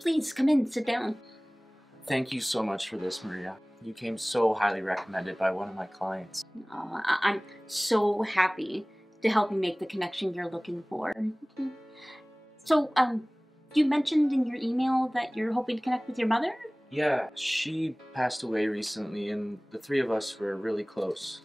Please come in, sit down. Thank you so much for this, Maria. You came so highly recommended by one of my clients. Oh, I- I'm so happy to help you make the connection you're looking for. So, um, you mentioned in your email that you're hoping to connect with your mother? Yeah, she passed away recently, and the three of us were really close.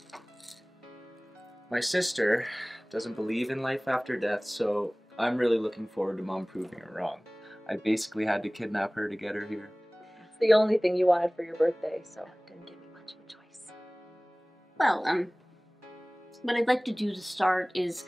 My sister doesn't believe in life after death, so I'm really looking forward to mom proving her wrong. I basically had to kidnap her to get her here. It's the only thing you wanted for your birthday, so it didn't give me much of a choice. Well, um, what I'd like to do to start is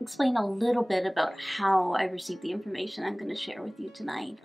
explain a little bit about how I received the information I'm going to share with you tonight.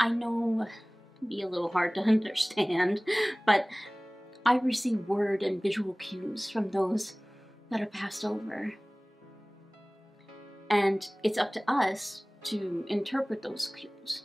I know it can be a little hard to understand, but I receive word and visual cues from those that are passed over. And it's up to us to interpret those cues.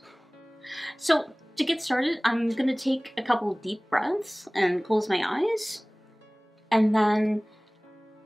So, to get started, I'm going to take a couple deep breaths and close my eyes and then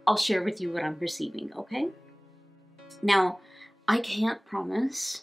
I'll share with you what I'm receiving, okay? Now, I can't promise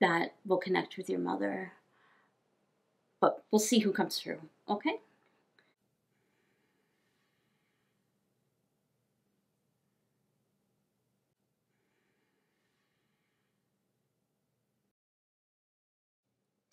that we'll connect with your mother, but we'll see who comes through, okay?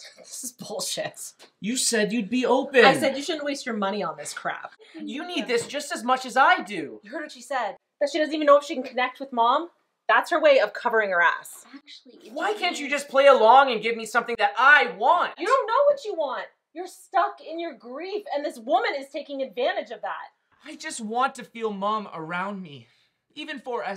This is bullshit. You said you'd be open. I said you shouldn't waste your money on this crap. You need this just as much as I do. You heard what she said. That she doesn't even know if she can connect with mom. That's her way of covering her ass. Actually, Why can't you just play along and give me something that I want? You don't know what you want. You're stuck in your grief, and this woman is taking advantage of that. I just want to feel mom around me, even for a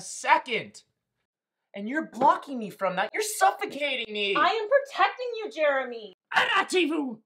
second. And you're blocking me from that. You're suffocating me. I am protecting you, Jeremy. Arativu!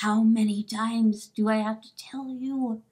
How many times do I have to tell you?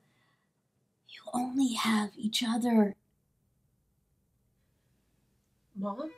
You only have each other. Mom?